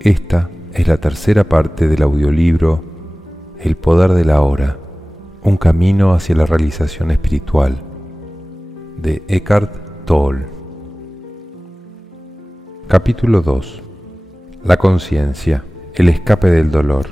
Esta es la tercera parte del audiolibro El poder de la hora, un camino hacia la realización espiritual, de Eckhart Tolle. Capítulo 2. La conciencia, el escape del dolor.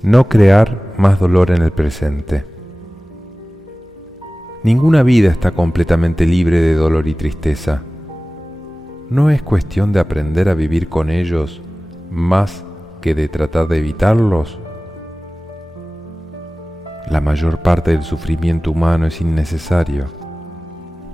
No crear más dolor en el presente. Ninguna vida está completamente libre de dolor y tristeza no es cuestión de aprender a vivir con ellos más que de tratar de evitarlos. La mayor parte del sufrimiento humano es innecesario.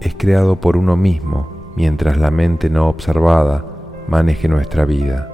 Es creado por uno mismo mientras la mente no observada maneje nuestra vida.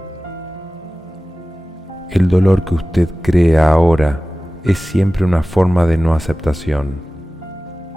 El dolor que usted crea ahora es siempre una forma de no aceptación,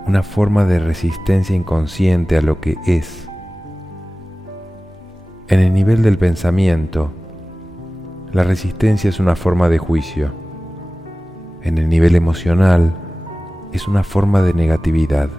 una forma de resistencia inconsciente a lo que es en el nivel del pensamiento, la resistencia es una forma de juicio. En el nivel emocional, es una forma de negatividad.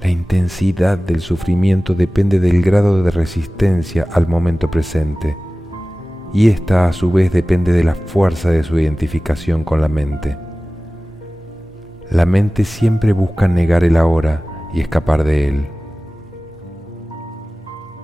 La intensidad del sufrimiento depende del grado de resistencia al momento presente, y esta a su vez depende de la fuerza de su identificación con la mente. La mente siempre busca negar el ahora y escapar de él.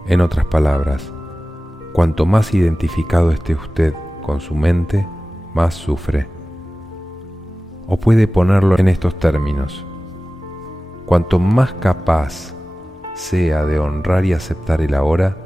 En otras palabras, cuanto más identificado esté usted con su mente, más sufre. O puede ponerlo en estos términos. Cuanto más capaz sea de honrar y aceptar el ahora,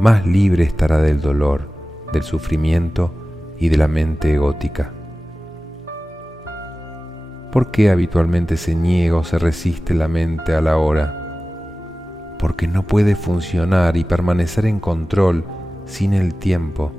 más libre estará del dolor, del sufrimiento y de la mente egótica. ¿Por qué habitualmente se niega o se resiste la mente a la hora? Porque no puede funcionar y permanecer en control sin el tiempo,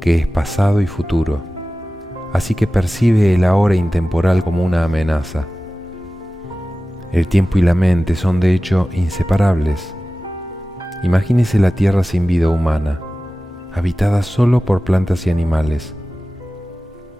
que es pasado y futuro, así que percibe el ahora intemporal como una amenaza. El tiempo y la mente son de hecho inseparables. Imagínese la Tierra sin vida humana, habitada solo por plantas y animales.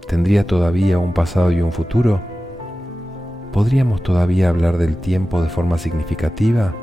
¿Tendría todavía un pasado y un futuro? ¿Podríamos todavía hablar del tiempo de forma significativa?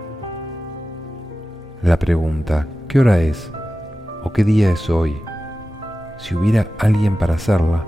La pregunta, ¿qué hora es? ¿O qué día es hoy? Si hubiera alguien para hacerla,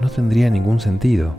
no tendría ningún sentido.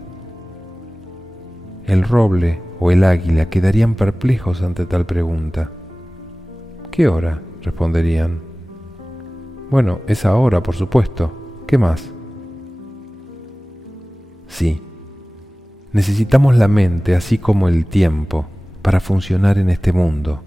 El roble o el águila quedarían perplejos ante tal pregunta. ¿Qué hora? responderían. Bueno, es ahora, por supuesto. ¿Qué más? Sí, necesitamos la mente así como el tiempo para funcionar en este mundo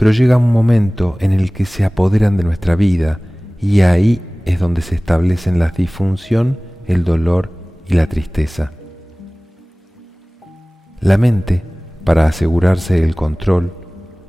pero llega un momento en el que se apoderan de nuestra vida y ahí es donde se establecen la disfunción, el dolor y la tristeza. La mente, para asegurarse el control,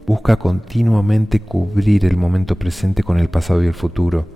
busca continuamente cubrir el momento presente con el pasado y el futuro,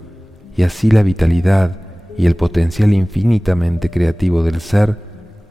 y así la vitalidad y el potencial infinitamente creativo del ser,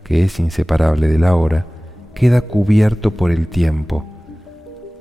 que es inseparable de la hora, queda cubierto por el tiempo,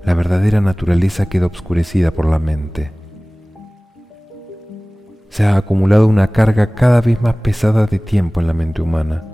la verdadera naturaleza queda obscurecida por la mente. Se ha acumulado una carga cada vez más pesada de tiempo en la mente humana.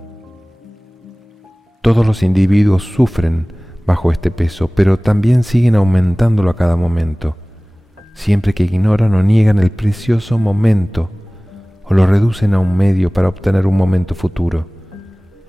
Todos los individuos sufren bajo este peso, pero también siguen aumentándolo a cada momento, siempre que ignoran o niegan el precioso momento o lo reducen a un medio para obtener un momento futuro,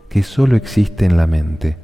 que solo existe en la mente,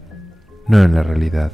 no en la realidad.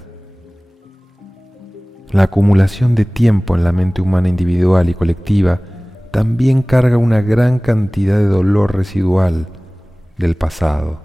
La acumulación de tiempo en la mente humana individual y colectiva también carga una gran cantidad de dolor residual del pasado.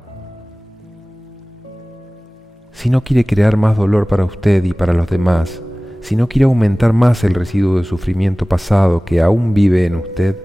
Si no quiere crear más dolor para usted y para los demás, si no quiere aumentar más el residuo de sufrimiento pasado que aún vive en usted,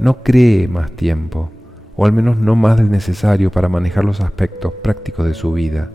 no cree más tiempo, o al menos no más del necesario para manejar los aspectos prácticos de su vida.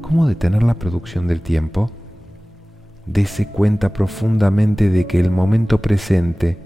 ¿Cómo detener la producción del tiempo? Dese cuenta profundamente de que el momento presente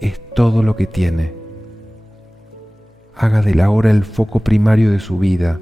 es todo lo que tiene. Haga de la hora el foco primario de su vida.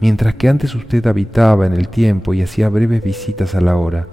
Mientras que antes usted habitaba en el tiempo y hacía breves visitas a la hora,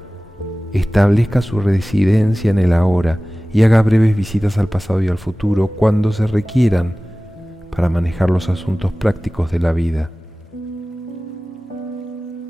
establezca su residencia en el ahora y haga breves visitas al pasado y al futuro cuando se requieran para manejar los asuntos prácticos de la vida.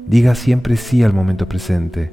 Diga siempre sí al momento presente.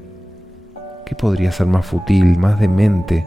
¿Qué podría ser más fútil, más demente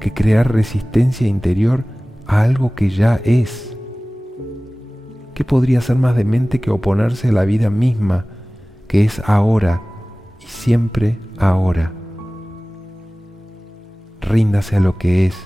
que crear resistencia interior a algo que ya es? ¿Qué podría ser más demente que oponerse a la vida misma, que es ahora y siempre ahora? Ríndase a lo que es,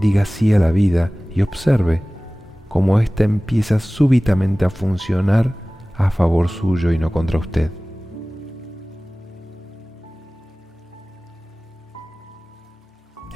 diga sí a la vida y observe cómo ésta empieza súbitamente a funcionar a favor suyo y no contra usted.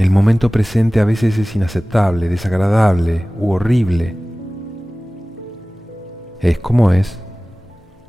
El momento presente a veces es inaceptable, desagradable u horrible. Es como es.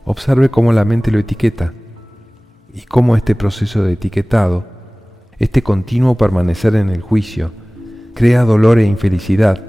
Observe cómo la mente lo etiqueta y cómo este proceso de etiquetado, este continuo permanecer en el juicio, crea dolor e infelicidad.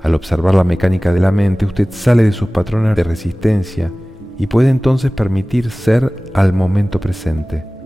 Al observar la mecánica de la mente, usted sale de sus patrones de resistencia y puede entonces permitir ser al momento presente.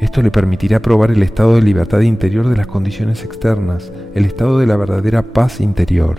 Esto le permitirá probar el estado de libertad interior de las condiciones externas, el estado de la verdadera paz interior.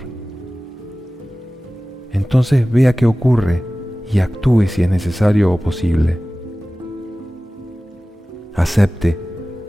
Entonces vea qué ocurre y actúe si es necesario o posible. Acepte,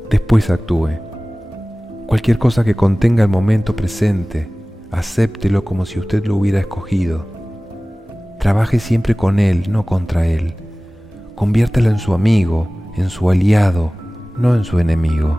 después actúe. Cualquier cosa que contenga el momento presente, acéptelo como si usted lo hubiera escogido. Trabaje siempre con él, no contra él. Conviértelo en su amigo, en su aliado, no en su enemigo.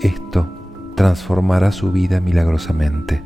Esto transformará su vida milagrosamente.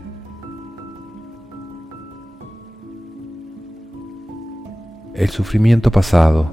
El sufrimiento pasado,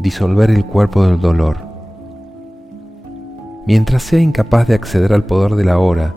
disolver el cuerpo del dolor. Mientras sea incapaz de acceder al poder de la hora,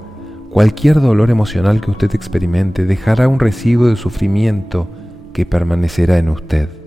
cualquier dolor emocional que usted experimente dejará un residuo de sufrimiento que permanecerá en usted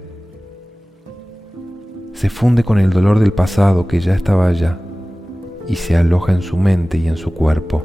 se funde con el dolor del pasado que ya estaba allá y se aloja en su mente y en su cuerpo.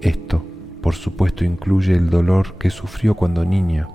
Esto, por supuesto, incluye el dolor que sufrió cuando niño,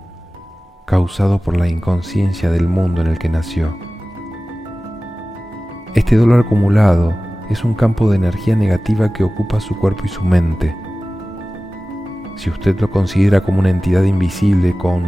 causado por la inconsciencia del mundo en el que nació. Este dolor acumulado es un campo de energía negativa que ocupa su cuerpo y su mente. Si usted lo considera como una entidad invisible con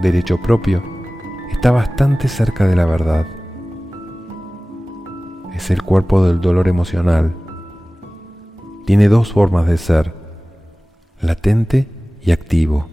derecho propio, está bastante cerca de la verdad. Es el cuerpo del dolor emocional. Tiene dos formas de ser, latente y activo.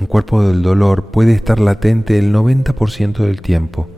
Un cuerpo del dolor puede estar latente el 90% del tiempo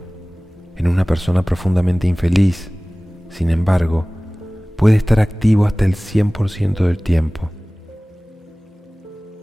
en una persona profundamente infeliz. Sin embargo, puede estar activo hasta el 100% del tiempo.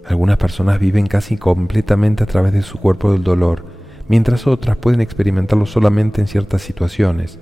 Algunas personas viven casi completamente a través de su cuerpo del dolor, mientras otras pueden experimentarlo solamente en ciertas situaciones,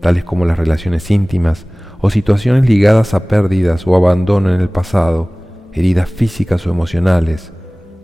tales como las relaciones íntimas o situaciones ligadas a pérdidas o abandono en el pasado, heridas físicas o emocionales,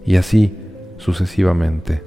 y así sucesivamente.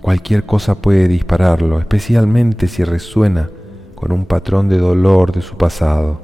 Cualquier cosa puede dispararlo, especialmente si resuena con un patrón de dolor de su pasado.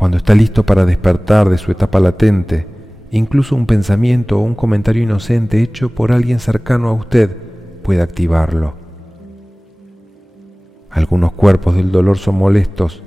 Cuando está listo para despertar de su etapa latente, incluso un pensamiento o un comentario inocente hecho por alguien cercano a usted puede activarlo. Algunos cuerpos del dolor son molestos,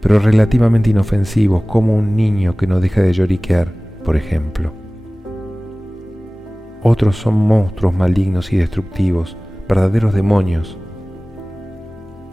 pero relativamente inofensivos, como un niño que no deja de lloriquear, por ejemplo. Otros son monstruos malignos y destructivos, verdaderos demonios.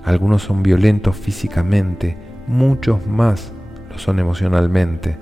Algunos son violentos físicamente, muchos más son emocionalmente.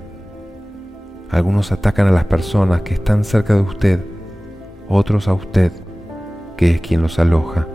Algunos atacan a las personas que están cerca de usted, otros a usted, que es quien los aloja.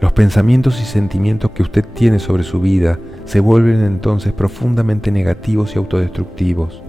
Los pensamientos y sentimientos que usted tiene sobre su vida se vuelven entonces profundamente negativos y autodestructivos.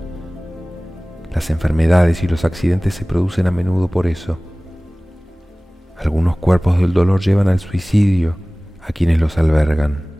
Las enfermedades y los accidentes se producen a menudo por eso. Algunos cuerpos del dolor llevan al suicidio a quienes los albergan.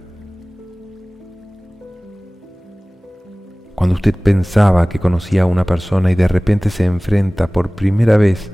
Cuando usted pensaba que conocía a una persona y de repente se enfrenta por primera vez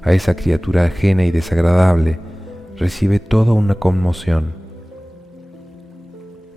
a esa criatura ajena y desagradable, recibe toda una conmoción.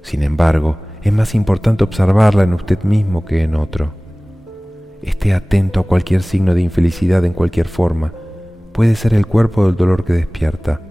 Sin embargo, es más importante observarla en usted mismo que en otro. Esté atento a cualquier signo de infelicidad en cualquier forma. Puede ser el cuerpo del dolor que despierta.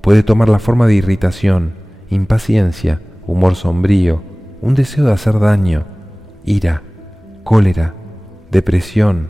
Puede tomar la forma de irritación, impaciencia, humor sombrío, un deseo de hacer daño, ira, cólera, depresión,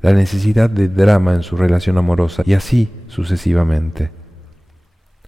la necesidad de drama en su relación amorosa y así sucesivamente.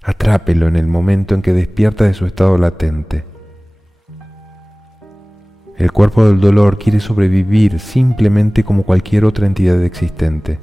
Atrápelo en el momento en que despierta de su estado latente. El cuerpo del dolor quiere sobrevivir simplemente como cualquier otra entidad existente,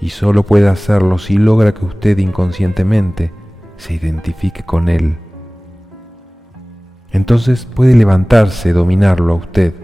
y solo puede hacerlo si logra que usted inconscientemente se identifique con él. Entonces puede levantarse, dominarlo a usted,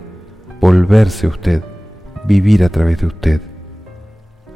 volverse usted, vivir a través de usted.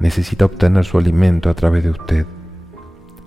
Necesita obtener su alimento a través de usted.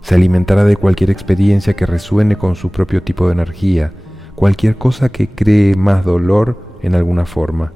Se alimentará de cualquier experiencia que resuene con su propio tipo de energía, cualquier cosa que cree más dolor en alguna forma,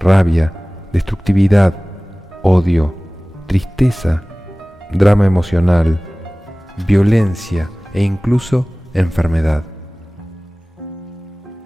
rabia, destructividad, odio, tristeza, drama emocional, violencia e incluso enfermedad.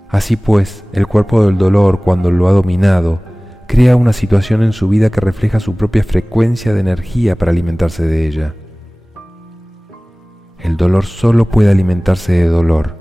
Así pues, el cuerpo del dolor, cuando lo ha dominado, crea una situación en su vida que refleja su propia frecuencia de energía para alimentarse de ella. El dolor solo puede alimentarse de dolor,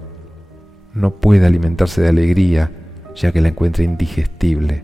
no puede alimentarse de alegría, ya que la encuentra indigestible.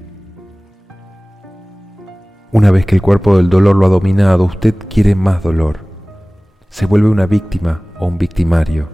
Una vez que el cuerpo del dolor lo ha dominado, usted quiere más dolor. Se vuelve una víctima o un victimario.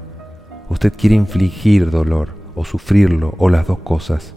Usted quiere infligir dolor o sufrirlo o las dos cosas.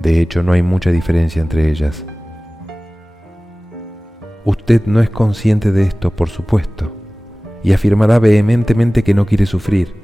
De hecho, no hay mucha diferencia entre ellas. Usted no es consciente de esto, por supuesto, y afirmará vehementemente que no quiere sufrir.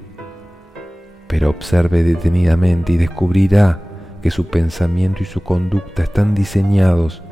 Pero observe detenidamente y descubrirá que su pensamiento y su conducta están diseñados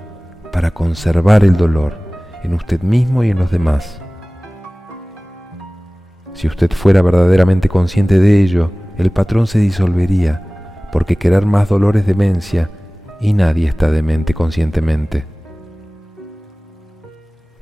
para conservar el dolor en usted mismo y en los demás. Si usted fuera verdaderamente consciente de ello, el patrón se disolvería, porque querer más dolor es demencia y nadie está demente conscientemente.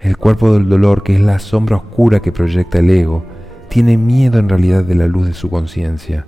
El cuerpo del dolor, que es la sombra oscura que proyecta el ego, tiene miedo en realidad de la luz de su conciencia.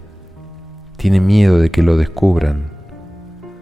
Tiene miedo de que lo descubran.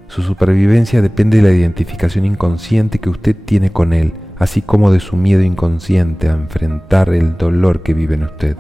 Su supervivencia depende de la identificación inconsciente que usted tiene con él, así como de su miedo inconsciente a enfrentar el dolor que vive en usted.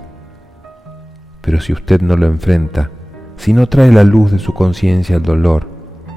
Pero si usted no lo enfrenta, si no trae la luz de su conciencia al dolor,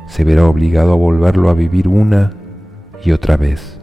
se verá obligado a volverlo a vivir una y otra vez.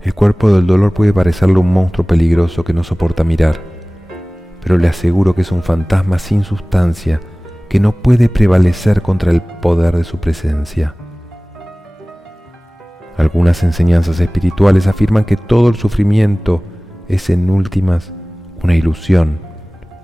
El cuerpo del dolor puede parecerle un monstruo peligroso que no soporta mirar, pero le aseguro que es un fantasma sin sustancia que no puede prevalecer contra el poder de su presencia. Algunas enseñanzas espirituales afirman que todo el sufrimiento es en últimas una ilusión,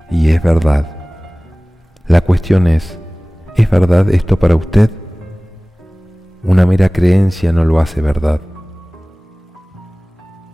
y es verdad. La cuestión es, ¿es verdad esto para usted? Una mera creencia no lo hace verdad.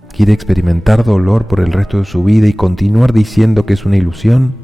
¿Quiere experimentar dolor por el resto de su vida y continuar diciendo que es una ilusión?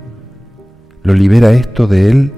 ¿Lo libera esto de él?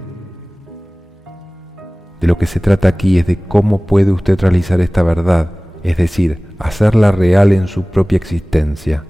De lo que se trata aquí es de cómo puede usted realizar esta verdad, es decir, hacerla real en su propia existencia.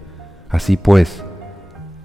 Así pues,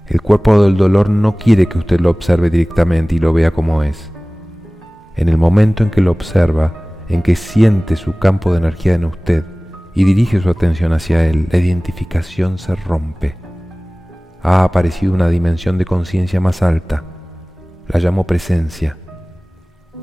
el cuerpo del dolor no quiere que usted lo observe directamente y lo vea como es. En el momento en que lo observa, en que siente su campo de energía en usted y dirige su atención hacia él, la identificación se rompe. Ha aparecido una dimensión de conciencia más alta. La llamo presencia.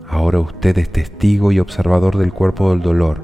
Ahora usted es testigo y observador del cuerpo del dolor.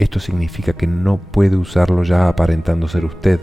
Esto significa que no puede usarlo ya aparentando ser usted,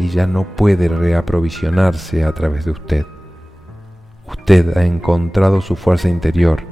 y ya no puede reaprovisionarse a través de usted. Usted ha encontrado su fuerza interior,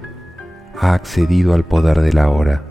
ha accedido al poder de la hora.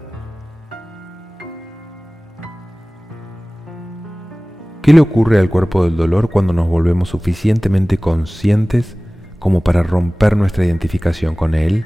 ¿Qué le ocurre al cuerpo del dolor cuando nos volvemos suficientemente conscientes como para romper nuestra identificación con él?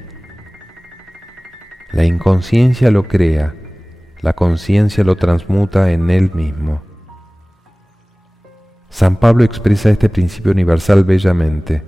La inconsciencia lo crea, la conciencia lo transmuta en él mismo. San Pablo expresa este principio universal bellamente.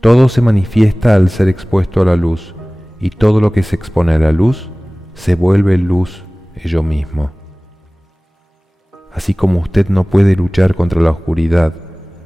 Todo se manifiesta al ser expuesto a la luz, y todo lo que se expone a la luz se vuelve luz ello mismo. Así como usted no puede luchar contra la oscuridad,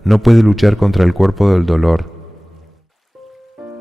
no puede luchar contra el cuerpo del dolor.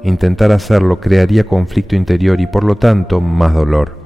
Intentar hacerlo crearía conflicto interior y por lo tanto más dolor.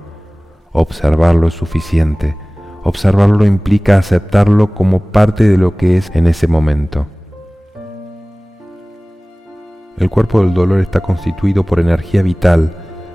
Observarlo es suficiente Observarlo implica aceptarlo como parte de lo que es en ese momento. el cuerpo del dolor está constituido por energía vital,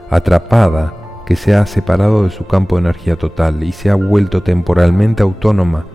atrapada, que se ha separado de su campo de energía total y se ha vuelto temporalmente autónoma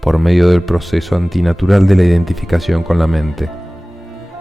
por medio del proceso antinatural de la identificación con la mente.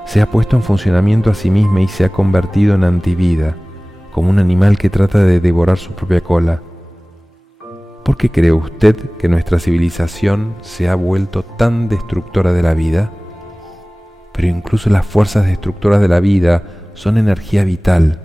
Se ha puesto en funcionamiento a sí misma y se ha convertido en antivida, como un animal que trata de devorar su propia cola. ¿Por qué cree usted que nuestra civilización se ha vuelto tan destructora de la vida? Pero incluso las fuerzas destructoras de la vida son energía vital.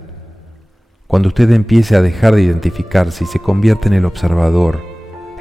Cuando usted empiece a dejar de identificarse y se convierte en el observador,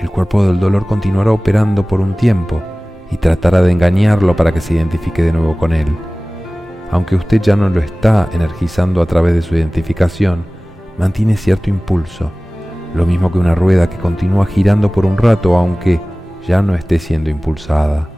el cuerpo del dolor continuará operando por un tiempo y tratará de engañarlo para que se identifique de nuevo con él. Aunque usted ya no lo está energizando a través de su identificación, mantiene cierto impulso lo mismo que una rueda que continúa girando por un rato aunque ya no esté siendo impulsada.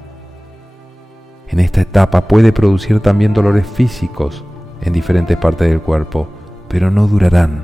En esta etapa puede producir también dolores físicos en diferentes partes del cuerpo, pero no durarán.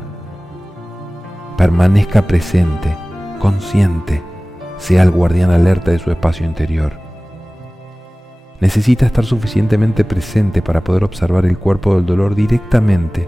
Permanezca presente, consciente, sea el guardián alerta de su espacio interior. Necesita estar suficientemente presente para poder observar el cuerpo del dolor directamente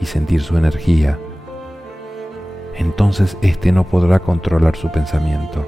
y sentir su energía entonces éste no podrá controlar su pensamiento.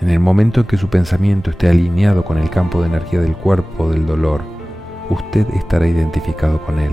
En el momento en que su pensamiento esté alineado con el campo de energía del cuerpo del dolor, usted estará identificado con él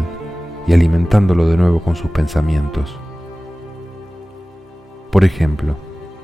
y alimentándolo de nuevo con sus pensamientos. Por ejemplo,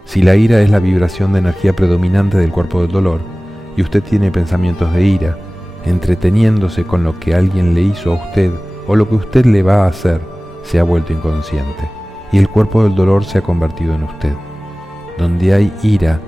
si la ira es la vibración de energía predominante del cuerpo del dolor y usted tiene pensamientos de ira, entreteniéndose con lo que alguien le hizo a usted o lo que usted le va a hacer, se ha vuelto inconsciente y el cuerpo del dolor se ha convertido en usted. Donde hay ira,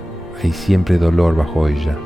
hay siempre dolor bajo ella.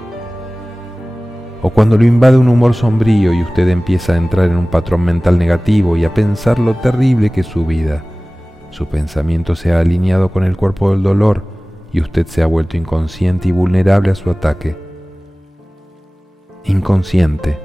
O cuando lo invade un humor sombrío y usted empieza a entrar en un patrón mental negativo y a pensar lo terrible que es su vida. Su pensamiento se ha alineado con el cuerpo del dolor y usted se ha vuelto inconsciente y vulnerable a su ataque. Inconsciente,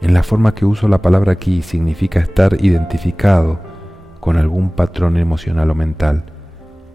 en la forma que uso la palabra aquí, significa estar identificado con algún patrón emocional o mental,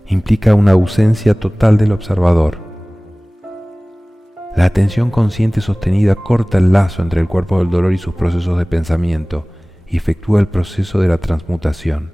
implica una ausencia total del observador. La atención consciente sostenida corta el lazo entre el cuerpo del dolor y sus procesos de pensamiento y efectúa el proceso de la transmutación.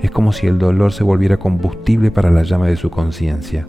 Es como si el dolor se volviera combustible para la llama de su conciencia,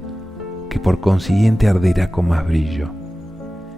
que por consiguiente arderá con más brillo.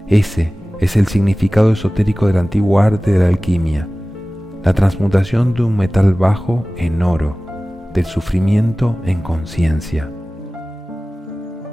Ese es el significado esotérico del antiguo arte de la alquimia, la transmutación de un metal bajo en oro, del sufrimiento en conciencia.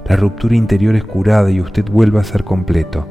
La ruptura interior es curada y usted vuelve a ser completo.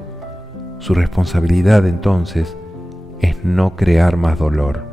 Su responsabilidad entonces es no crear más dolor.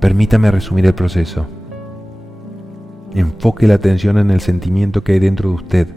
Permítame resumir el proceso. Enfoque la atención en el sentimiento que hay dentro de usted.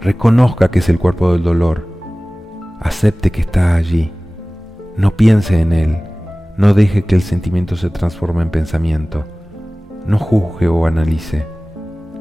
Reconozca que es el cuerpo del dolor. Acepte que está allí no piense en él, no deje que el sentimiento se transforme en pensamiento, no juzgue o analice,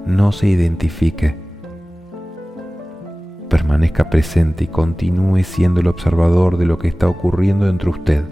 no se identifique. Permanezca presente y continúe siendo el observador de lo que está ocurriendo entre usted.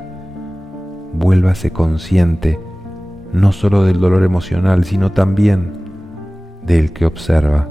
Vuélvase consciente no solo del dolor emocional, sino también del que observa,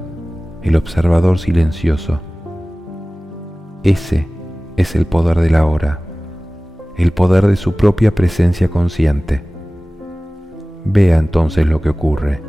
el observador silencioso. Ese es el poder de la hora el poder de su propia presencia consciente. Vea entonces lo que ocurre.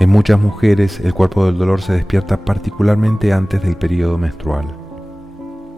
En muchas mujeres el cuerpo del dolor se despierta particularmente antes del periodo menstrual.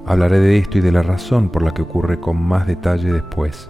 Hablaré de esto y de la razón por la que ocurre con más detalle después.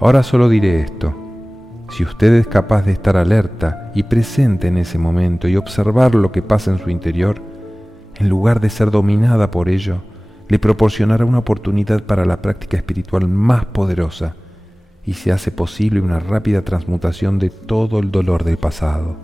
Ahora solo diré esto. Si usted es capaz de estar alerta y presente en ese momento y observar lo que pasa en su interior, en lugar de ser dominada por ello, le proporcionará una oportunidad para la práctica espiritual más poderosa y se hace posible una rápida transmutación de todo el dolor del pasado.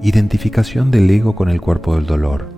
Identificación del ego con el cuerpo del dolor.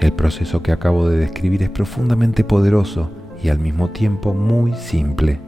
El proceso que acabo de describir es profundamente poderoso y al mismo tiempo muy simple.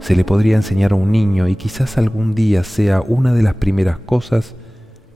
Se le podría enseñar a un niño y quizás algún día sea una de las primeras cosas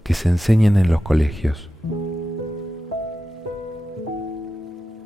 que se enseñan en los colegios.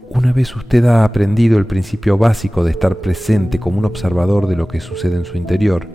Una vez usted ha aprendido el principio básico de estar presente como un observador de lo que sucede en su interior,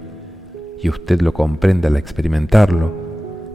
y usted lo comprende al experimentarlo,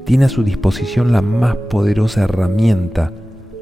tiene a su disposición la más poderosa herramienta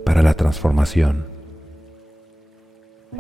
para la transformación.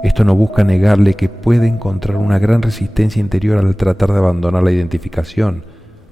Esto no busca negarle que puede encontrar una gran resistencia interior al tratar de abandonar la identificación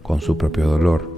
con su propio dolor.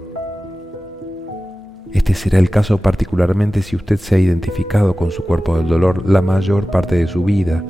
Este será el caso particularmente si usted se ha identificado con su cuerpo del dolor la mayor parte de su vida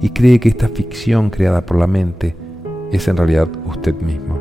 y cree que esta ficción creada por la mente es en realidad usted mismo.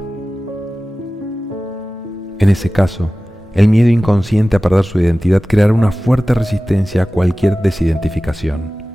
En ese caso, el miedo inconsciente a perder su identidad creará una fuerte resistencia a cualquier desidentificación.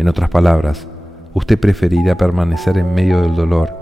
En otras palabras, usted preferirá permanecer en medio del dolor,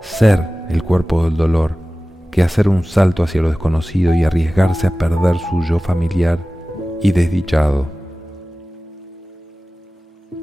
ser el cuerpo del dolor, que hacer un salto hacia lo desconocido y arriesgarse a perder su yo familiar y desdichado.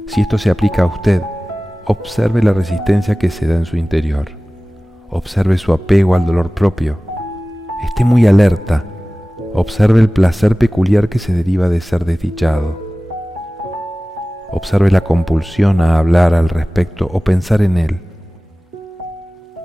Si esto se aplica a usted, observe la resistencia que se da en su interior. Observe su apego al dolor propio. Esté muy alerta. Observe el placer peculiar que se deriva de ser desdichado. Observe la compulsión a hablar al respecto o pensar en él.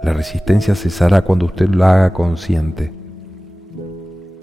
La resistencia cesará cuando usted lo haga consciente.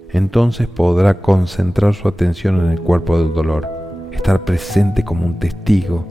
Entonces podrá concentrar su atención en el cuerpo del dolor, estar presente como un testigo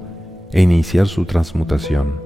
e iniciar su transmutación.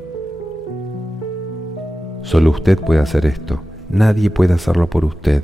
Solo usted puede hacer esto, nadie puede hacerlo por usted.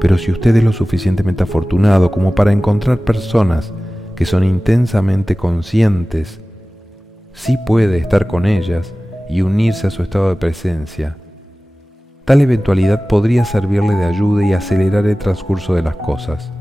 Pero si usted es lo suficientemente afortunado como para encontrar personas que son intensamente conscientes, sí puede estar con ellas y unirse a su estado de presencia. Tal eventualidad podría servirle de ayuda y acelerar el transcurso de las cosas.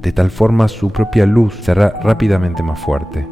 De tal forma su propia luz será rápidamente más fuerte.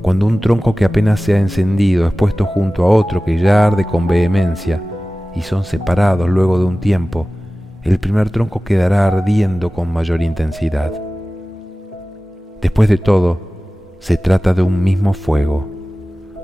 Cuando un tronco que apenas se ha encendido es puesto junto a otro que ya arde con vehemencia y son separados luego de un tiempo, el primer tronco quedará ardiendo con mayor intensidad. Después de todo, se trata de un mismo fuego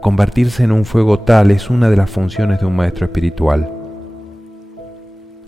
Convertirse en un fuego tal es una de las funciones de un maestro espiritual.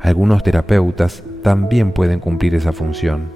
Algunos terapeutas también pueden cumplir esa función,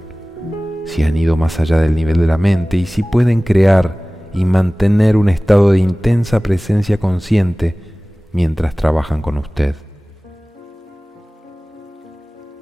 si han ido más allá del nivel de la mente y si pueden crear y mantener un estado de intensa presencia consciente mientras trabajan con usted.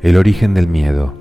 El origen del miedo.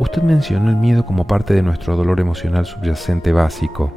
Usted mencionó el miedo como parte de nuestro dolor emocional subyacente básico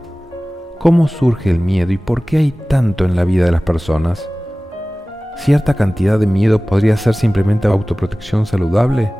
¿Cómo surge el miedo y por qué hay tanto en la vida de las personas? ¿Cierta cantidad de miedo podría ser simplemente autoprotección saludable?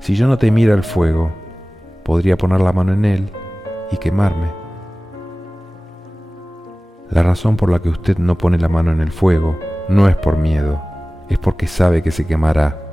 Si yo no temiera el fuego, podría poner la mano en él y quemarme. La razón por la que usted no pone la mano en el fuego no es por miedo, es porque sabe que se quemará.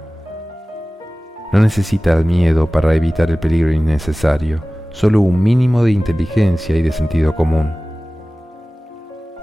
No necesita el miedo para evitar el peligro innecesario solo un mínimo de inteligencia y de sentido común.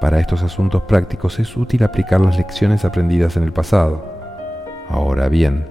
Para estos asuntos prácticos es útil aplicar las lecciones aprendidas en el pasado. Ahora bien,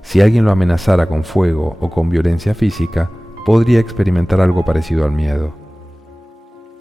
si alguien lo amenazara con fuego o con violencia física, podría experimentar algo parecido al miedo.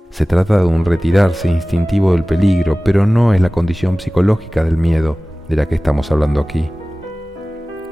Se trata de un retirarse instintivo del peligro, pero no es la condición psicológica del miedo de la que estamos hablando aquí.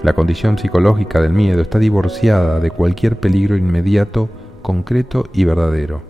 La condición psicológica del miedo está divorciada de cualquier peligro inmediato concreto y verdadero.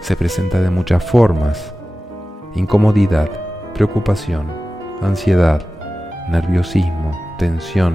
Se presenta de muchas formas. Incomodidad, preocupación, ansiedad, nerviosismo, tensión,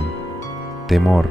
temor,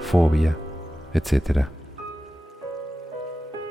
fobia, etc.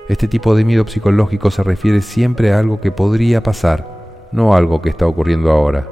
Este tipo de miedo psicológico se refiere siempre a algo que podría pasar, no a algo que está ocurriendo ahora.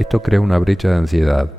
Esto crea una brecha de ansiedad,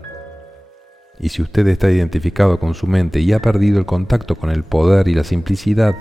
y si usted está identificado con su mente y ha perdido el contacto con el poder y la simplicidad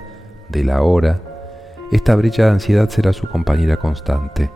de la hora, esta brecha de ansiedad será su compañera constante.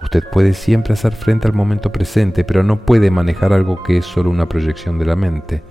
Usted puede siempre hacer frente al momento presente, pero no puede manejar algo que es solo una proyección de la mente.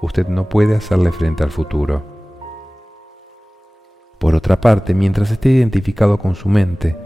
Usted no puede hacerle frente al futuro. Por otra parte, mientras esté identificado con su mente,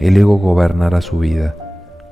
el ego gobernará su vida,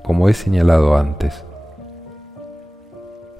como he señalado antes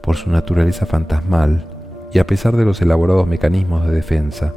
por su naturaleza fantasmal y a pesar de los elaborados mecanismos de defensa,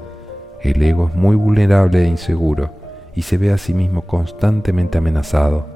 el ego es muy vulnerable e inseguro y se ve a sí mismo constantemente amenazado.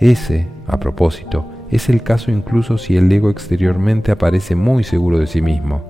Ese, a propósito, Es el caso incluso si el ego exteriormente aparece muy seguro de sí mismo.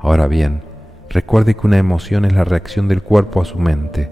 Ahora bien, recuerde que una emoción es la reacción del cuerpo a su mente.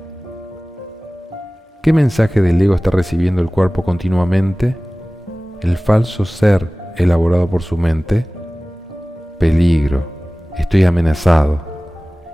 ¿Qué mensaje del ego está recibiendo el cuerpo continuamente? El falso ser elaborado por su mente. Peligro, estoy amenazado.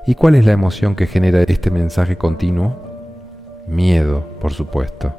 ¿Y cuál es la emoción que genera este mensaje continuo? Miedo, por supuesto.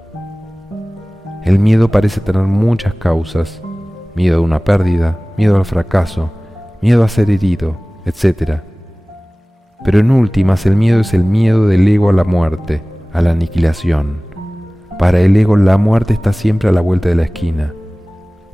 El miedo parece tener muchas causas. Miedo a una pérdida, miedo al fracaso, miedo a ser herido, etc. Pero en últimas el miedo es el miedo del ego a la muerte, a la aniquilación. Para el ego la muerte está siempre a la vuelta de la esquina.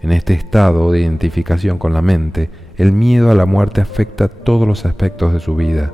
En este estado de identificación con la mente, el miedo a la muerte afecta todos los aspectos de su vida.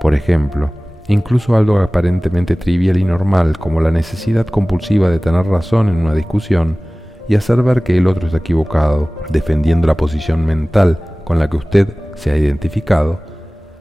Por ejemplo, incluso algo aparentemente trivial y normal como la necesidad compulsiva de tener razón en una discusión y hacer ver que el otro está equivocado, defendiendo la posición mental con la que usted se ha identificado,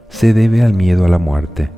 se debe al miedo a la muerte.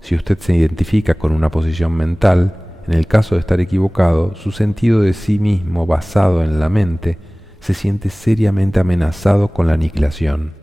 Si usted se identifica con una posición mental, en el caso de estar equivocado, su sentido de sí mismo basado en la mente se siente seriamente amenazado con la aniquilación.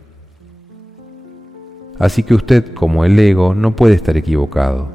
Así que usted, como el ego, no puede estar equivocado.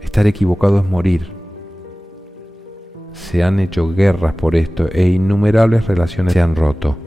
Estar equivocado es morir. Se han hecho guerras por esto e innumerables relaciones se han roto.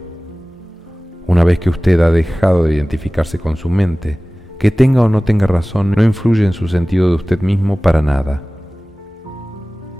Una vez que usted ha dejado de identificarse con su mente, que tenga o no tenga razón no influye en su sentido de usted mismo para nada.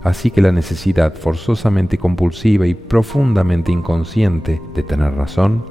Así que la necesidad forzosamente compulsiva y profundamente inconsciente de tener razón,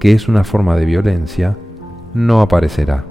que es una forma de violencia, no aparecerá.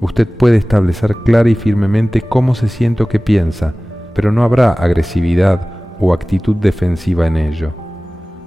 Usted puede establecer clara y firmemente cómo se siente o qué piensa, pero no habrá agresividad o actitud defensiva en ello.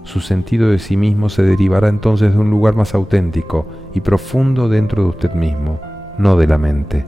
Su sentido de sí mismo se derivará entonces de un lugar más auténtico y profundo dentro de usted mismo, no de la mente.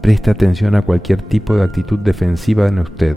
Preste atención a cualquier tipo de actitud defensiva en usted.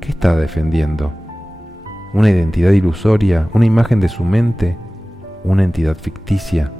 ¿Qué está defendiendo? ¿Una identidad ilusoria? ¿Una imagen de su mente? una entidad ficticia.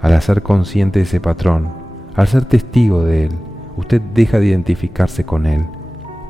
Al hacer consciente ese patrón, al ser testigo de él, usted deja de identificarse con él.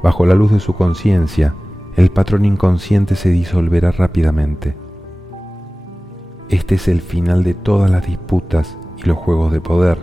Bajo la luz de su conciencia, el patrón inconsciente se disolverá rápidamente. Este es el final de todas las disputas y los juegos de poder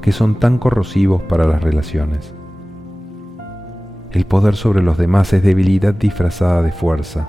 que son tan corrosivos para las relaciones. El poder sobre los demás es debilidad disfrazada de fuerza.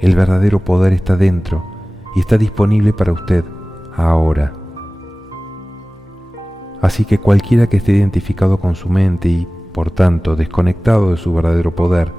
El verdadero poder está dentro y está disponible para usted ahora. Así que cualquiera que esté identificado con su mente y, por tanto, desconectado de su verdadero poder,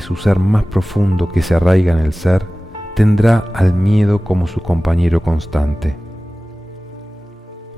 su ser más profundo que se arraiga en el ser, tendrá al miedo como su compañero constante.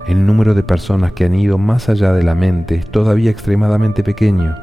El número de personas que han ido más allá de la mente es todavía extremadamente pequeño,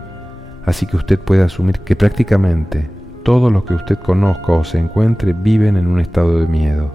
así que usted puede asumir que prácticamente todos los que usted conozca o se encuentre viven en un estado de miedo.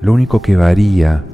Lo único que varía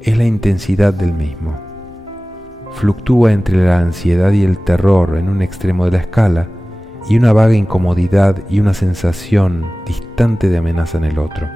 es la intensidad del mismo. Fluctúa entre la ansiedad y el terror en un extremo de la escala y una vaga incomodidad y una sensación distante de amenaza en el otro.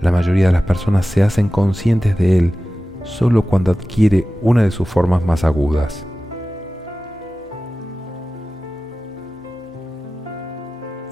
La mayoría de las personas se hacen conscientes de él solo cuando adquiere una de sus formas más agudas.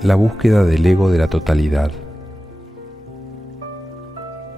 la búsqueda del ego de la totalidad.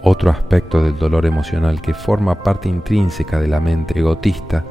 Otro aspecto del dolor emocional que forma parte intrínseca de la mente egotista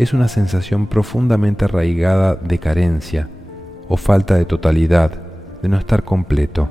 es una sensación profundamente arraigada de carencia o falta de totalidad, de no estar completo.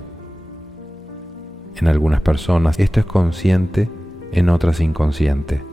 En algunas personas esto es consciente, en otras inconsciente.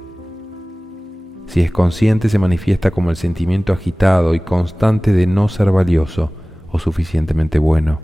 Si es consciente se manifiesta como el sentimiento agitado y constante de no ser valioso, suficientemente bueno.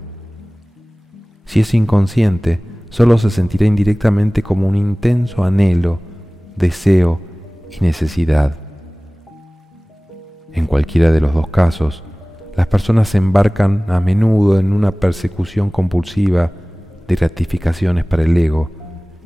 Si es inconsciente, solo se sentirá indirectamente como un intenso anhelo, deseo y necesidad. En cualquiera de los dos casos, las personas se embarcan a menudo en una persecución compulsiva de gratificaciones para el ego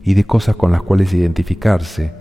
y de cosas con las cuales identificarse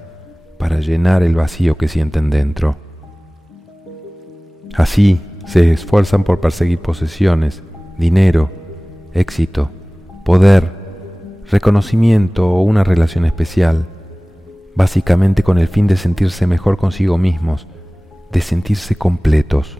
para llenar el vacío que sienten dentro. Así, se esfuerzan por perseguir posesiones, dinero, éxito, poder, reconocimiento o una relación especial, básicamente con el fin de sentirse mejor consigo mismos de sentirse completos.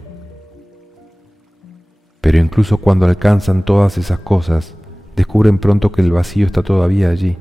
Pero incluso cuando alcanzan todas esas cosas, descubren pronto que el vacío está todavía allí,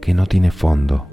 que no tiene fondo.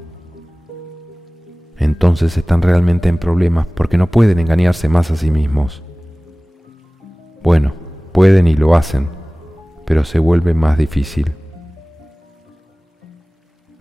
Entonces están realmente en problemas porque no pueden engañarse más a sí mismos. Bueno, pueden y lo hacen, pero se vuelve más difícil.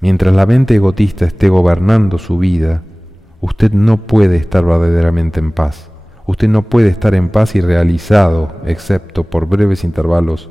Mientras la mente egotista esté gobernando su vida, usted no puede estar verdaderamente en paz. Usted no puede estar en paz y realizado, excepto por breves intervalos,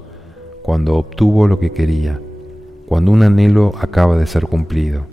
cuando obtuvo lo que quería, cuando un anhelo acaba de ser cumplido.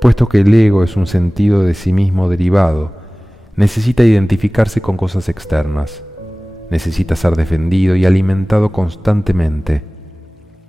Puesto que el ego es un sentido de sí mismo derivado, necesita identificarse con cosas externas, necesita ser defendido y alimentado constantemente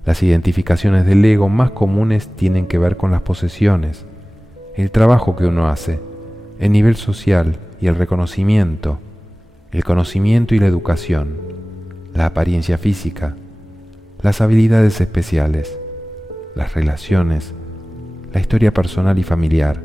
las identificaciones del ego más comunes tienen que ver con las posesiones, el trabajo que uno hace, el nivel social y el reconocimiento, el conocimiento y la educación, la apariencia física, las habilidades especiales, las relaciones, la historia personal y familiar,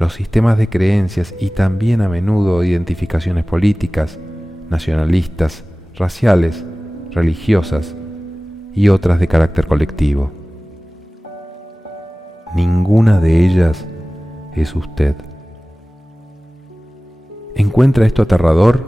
los sistemas de creencias y también a menudo identificaciones políticas, nacionalistas, raciales, religiosas, y otras de carácter colectivo. Ninguna de ellas es usted. ¿Encuentra esto aterrador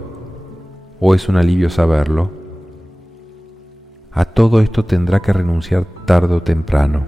o es un alivio saberlo? A todo esto tendrá que renunciar tarde o temprano.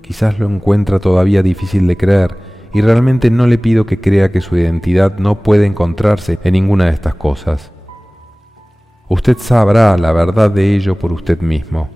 Quizás lo encuentra todavía difícil de creer y realmente no le pido que crea que su identidad no puede encontrarse en ninguna de estas cosas. Usted sabrá la verdad de ello por usted mismo.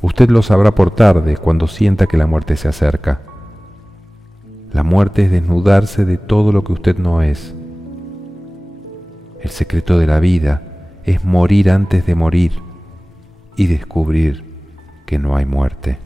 Usted lo sabrá por tarde cuando sienta que la muerte se acerca. La muerte es desnudarse de todo lo que usted no es. El secreto de la vida es morir antes de morir y descubrir que no hay muerte.